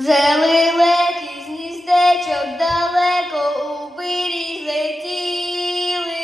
Вже лелеки з гніздечок далеко у вирій злетіли,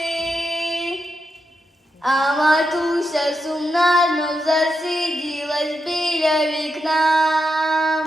а матуся сумнадно засиділась біля вікна.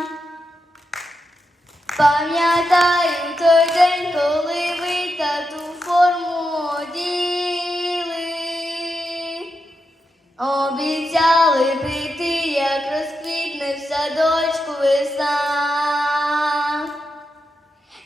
Пам'ятаю той день, коли садочку весна.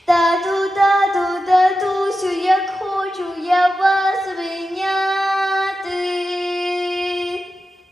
Тату, тату, татусю, як хочу я вас виняти,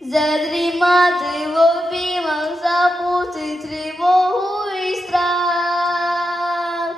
задрімати в обіймах, забути тривогу і страх.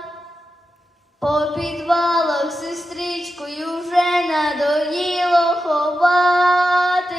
По підвалах сестричкою вже надоїло ховатись.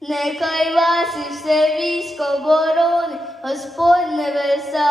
Нехай вас і все військо борони, Господь небеса.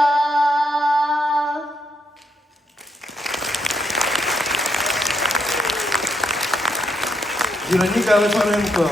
Віроніка Лефаренко.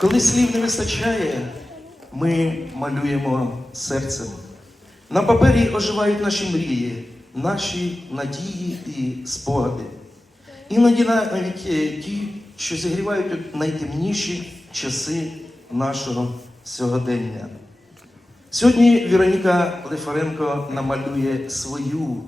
Коли слів не вистачає, ми малюємо серцем. На папері оживають наші мрії, наші надії і спогади. Іноді навіть е, ті, що зігрівають найтемніші часи нашого сьогодення. Сьогодні Віроніка Лефаренко намалює свою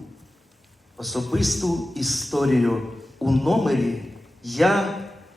особисту історію у номері Я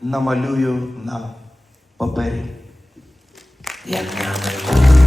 намалюю на папері. Я намалюю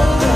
на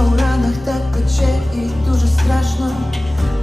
у ранах так пече і дуже страшно.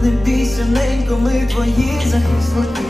Не бійся, ненько, ми твої захисники.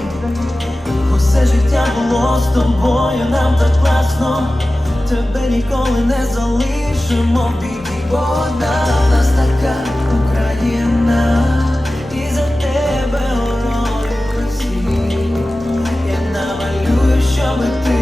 Усе життя було з тобою, нам так класно. Тебе ніколи не залишимо в біді, бо одна в нас така Україна, і за тебе горою всі. Я намалюю, щоби ти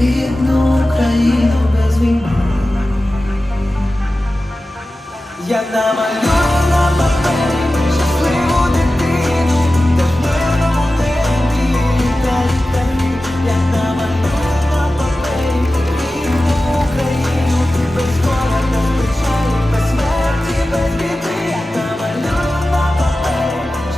рідну Україну без війни. Я намалюю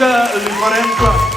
Віроніка Лефаренко